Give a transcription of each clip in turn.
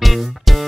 Música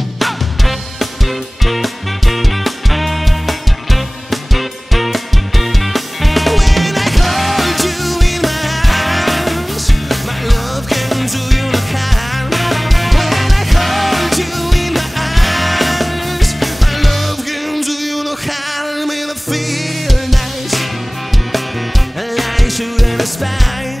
despise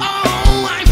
Oh, I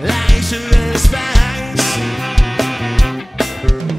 Like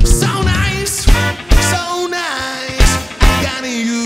So nice, so nice I got you.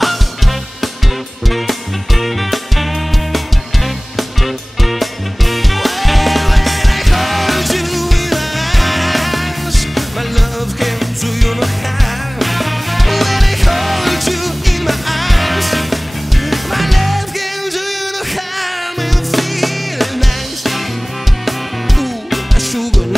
Oh.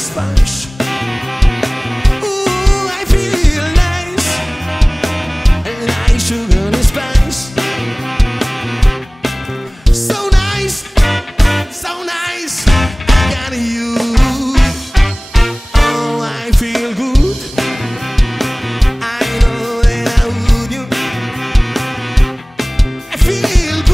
satisfaction.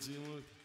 Guilty Look.